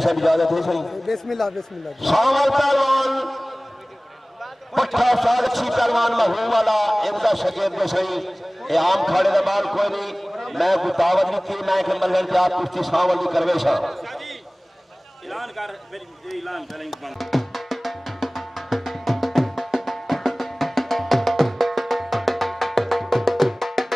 सब इजाज़त है सही। बिस्मिल्लाह बिस्मिल्लाह। सावल पहलवान पट्ठा साल अच्छी पहलवान महू वाला इनका शकीर ने सही। ये आम खाड़े का बाल कोई नहीं। मैं कोई दावत नहीं की मैं कि मल्लन के आप कुश्ती सावल करवे सा ऐलान कर मेरी ऐलान करेंगे।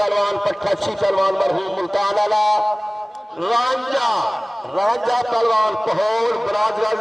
पहलवान पट्ठाची पहलवान मरहूम मुल्तान वाला रांझा रांझा पहलवान पहोर बरादर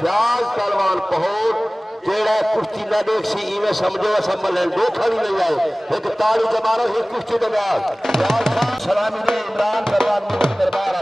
फ्याज पहलवान पहोर जेड़ा कुश्ती ना देख सी, इवे समझो असा मलन देखा भी नहीं आए। एक ताली जमारो ही कुश्ती दे ब्याज फ्याज खान, सलामी दे, इमरान पहलवान मुझे दरबार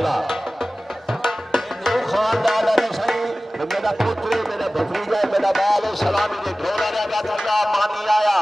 वाले सही। मेरा पुत्र, मेरा भतीजा, मेरा बाल सलामी दे, ढोला रहा था मानी आया।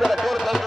कुश्ती का रिकॉर्ड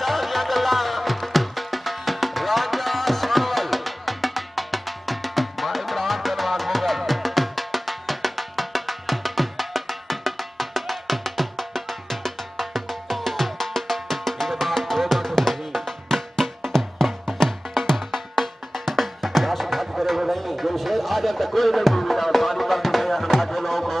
दस करे हुए नहीं। जो शेर आ जाए तो कोई नहीं मिलता पानी का भी नहीं आगे लोग हो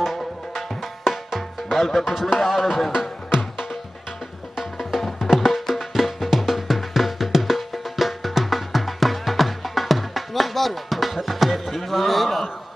गल पे कुछ नहीं आ रहे थे।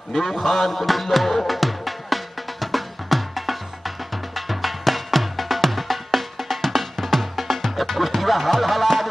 न्यू खान कुल्लो कुश्ती का हाल हालात